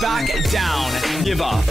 Back down. Give up.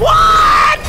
What?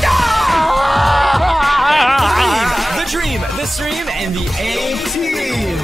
The dream, the stream, and the A team.